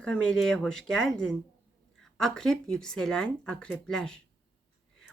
Kameli'ye hoş geldin. Akrep yükselen akrepler.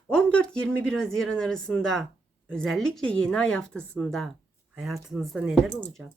14-21 Haziran arasında özellikle yeni ay haftasında hayatınızda neler olacak?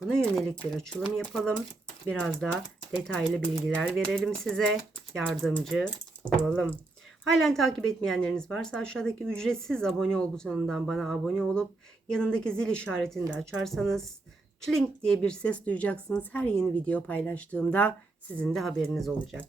Buna yönelik bir açılım yapalım. Biraz daha detaylı bilgiler verelim size. Yardımcı olalım. Halen takip etmeyenleriniz varsa aşağıdaki ücretsiz abone ol butonundan bana abone olup yanındaki zil işaretini de açarsanız çlink diye bir ses duyacaksınız. Her yeni video paylaştığımda sizin de haberiniz olacak.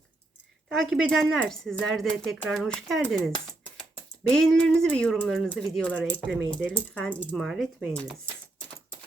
Takip edenler sizler de tekrar hoş geldiniz. Beğenilerinizi ve yorumlarınızı videolara eklemeyi de lütfen ihmal etmeyiniz.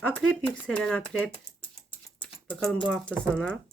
Akrep yükselen akrep. Bakalım bu hafta sana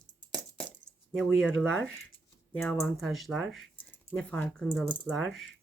ne uyarılar, ne avantajlar, ne farkındalıklar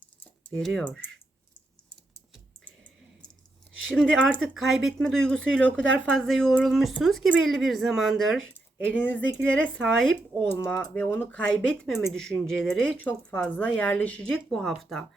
veriyor. Şimdi artık kaybetme duygusuyla o kadar fazla yoğrulmuşsunuz ki belli bir zamandır elinizdekilere sahip olma ve onu kaybetmeme düşünceleri çok fazla yerleşecek bu hafta.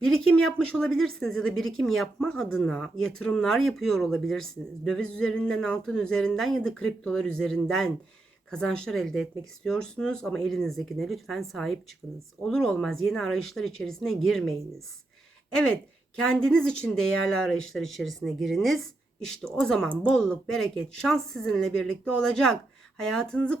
Birikim yapmış olabilirsiniz ya da birikim yapma adına yatırımlar yapıyor olabilirsiniz. Döviz üzerinden, altın üzerinden ya da kriptolar üzerinden kazançlar elde etmek istiyorsunuz ama elinizdekine lütfen sahip çıkınız. Olur olmaz yeni arayışlar içerisine girmeyiniz. Evet, kendiniz için değerli arayışlar içerisine giriniz. İşte o zaman bolluk, bereket, şans sizinle birlikte olacak. Hayatınızı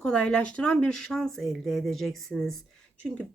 kolaylaştıran bir şans elde edeceksiniz. Çünkü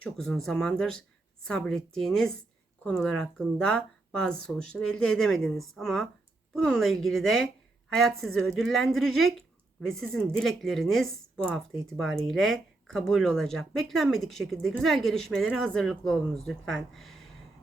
çok uzun zamandır sabrettiğiniz konular hakkında bazı sonuçlar elde edemediniz. Ama bununla ilgili de hayat sizi ödüllendirecek ve sizin dilekleriniz bu hafta itibariyle kabul olacak. Beklenmedik şekilde güzel gelişmelere hazırlıklı olunuz lütfen.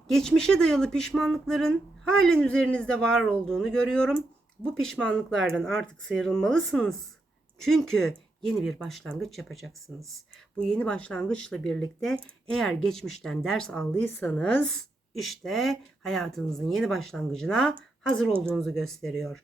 Geçmişe dayalı pişmanlıkların halen üzerinizde var olduğunu görüyorum. Bu pişmanlıklardan artık sıyrılmalısınız. Çünkü yeni bir başlangıç yapacaksınız. Bu yeni başlangıçla birlikte eğer geçmişten ders aldıysanız işte hayatınızın yeni başlangıcına hazır olduğunuzu gösteriyor.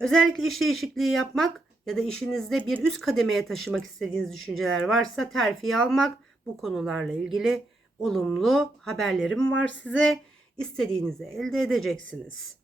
Özellikle iş değişikliği yapmak ya da işinizde bir üst kademeye taşımak istediğiniz düşünceler varsa terfi almak bu konularla ilgili olumlu haberlerim var size. İstediğinizi elde edeceksiniz.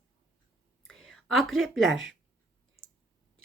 Akrepler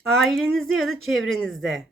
ailenizde ya da çevrenizde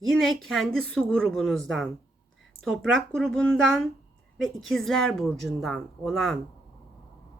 yine kendi su grubunuzdan, toprak grubundan ve ikizler burcundan olan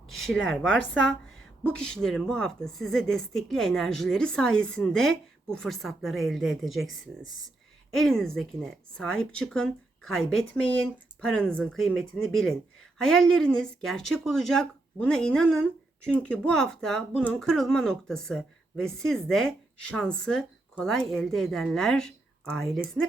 kişiler varsa bu kişilerin bu hafta size destekli enerjileri sayesinde bu fırsatları elde edeceksiniz. Elinizdekine sahip çıkın, kaybetmeyin, paranızın kıymetini bilin. Hayalleriniz gerçek olacak. Buna inanın. Çünkü bu hafta bunun kırılma noktası ve siz de şansı kolay elde edenler ailesine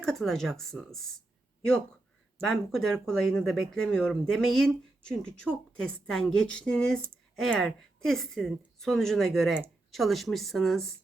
katılacaksınız. Yok, ben bu kadar kolayını da beklemiyorum demeyin. Çünkü çok testten geçtiniz. Eğer testin sonucuna göre çalışmışsanız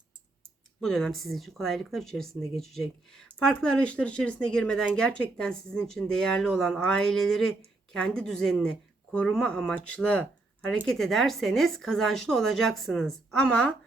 bu dönem sizin için kolaylıklar içerisinde geçecek. Farklı arayışlar içerisine girmeden gerçekten sizin için değerli olan aileleri kendi düzenini koruma amaçlı hareket ederseniz kazançlı olacaksınız. Ama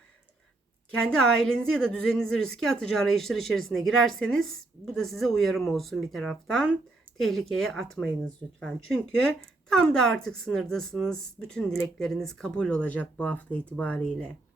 kendi ailenizi ya da düzeninizi riske atıcı arayışlar içerisine girerseniz bu da size uyarım olsun bir taraftan. Tehlikeye atmayınız lütfen. Çünkü tam da artık sınırdasınız. Bütün dilekleriniz kabul olacak bu hafta itibariyle.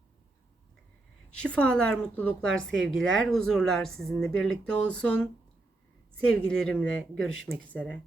Şifalar, mutluluklar, sevgiler, huzurlar sizinle birlikte olsun. Sevgilerimle görüşmek üzere.